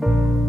you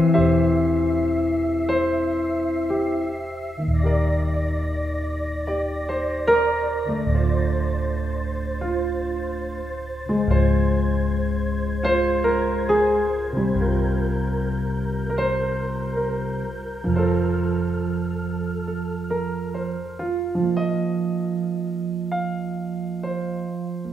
Bye.